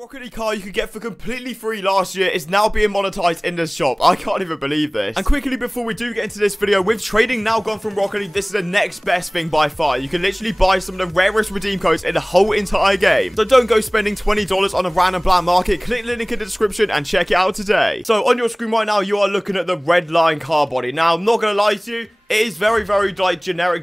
Rocket League car you could get for completely free last year is now being monetized in the shop. I can't even believe this. And quickly before we do get into this video, with trading now gone from Rocket League, this is the next best thing by far. You can literally buy some of the rarest redeem codes in the whole entire game. So don't go spending $20 on a random black market. Click the link in the description and check it out today. So on your screen right now, you are looking at the Redline car body. Now, I'm not going to lie to you. It is very, very, like, generic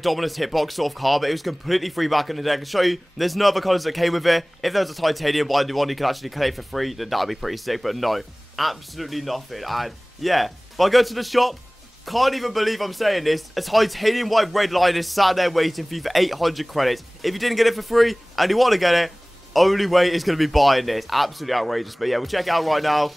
Dominus hitbox sort of car, but it was completely free back in the day. I can show you, there's no other colors that came with it. If there was a titanium one, one you could actually claim for free, then that would be pretty sick, but no. Absolutely nothing, and, yeah. If I go to the shop, can't even believe I'm saying this. A titanium white Redline is sat there waiting for you for 800 credits. If you didn't get it for free, and you want to get it, only way is going to be buying this. Absolutely outrageous, but yeah, we'll check it out right now.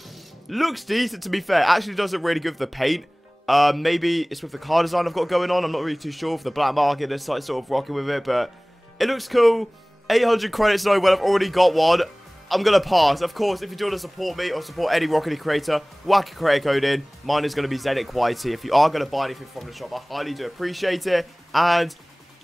Looks decent, to be fair. Actually doesn't really good give the paint. Um, maybe it's with the car design I've got going on. I'm not really too sure for the black market. Site sort of rocking with it, but it looks cool. 800 credits though when I've already got one. I'm going to pass. Of course, if you do want to support me or support any Rocket League creator, whack a creator code in. Mine is going to be ZenicYT. If you are going to buy anything from the shop, I highly do appreciate it. And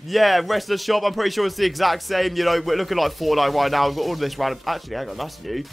yeah, rest of the shop, I'm pretty sure it's the exact same. You know, we're looking like Fortnite right now. We've got all this random... Actually, hang on, that's new.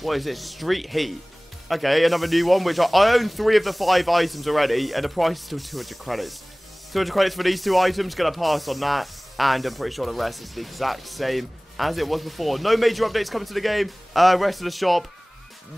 What is this? Street Heat. Okay, another new one, which I, I own three of the five items already, and the price is still 200 credits. 200 credits for these two items, gonna pass on that, and I'm pretty sure the rest is the exact same as it was before. No major updates coming to the game. Uh, rest of the shop,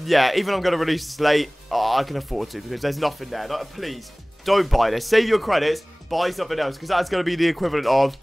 yeah, even I'm gonna release this late, oh, I can afford to, because there's nothing there. Like, please, don't buy this. Save your credits, buy something else, because that's gonna be the equivalent of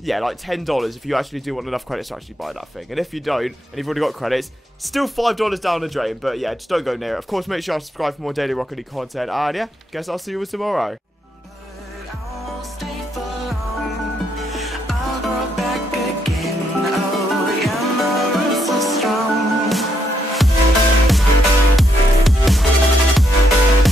yeah, like $10 if you actually do want enough credits to actually buy that thing. And if you don't, and you've already got credits, still $5 down the drain. But yeah, just don't go near it. Of course, make sure you subscribe for more daily Rocket League content. And yeah, guess I'll see you tomorrow.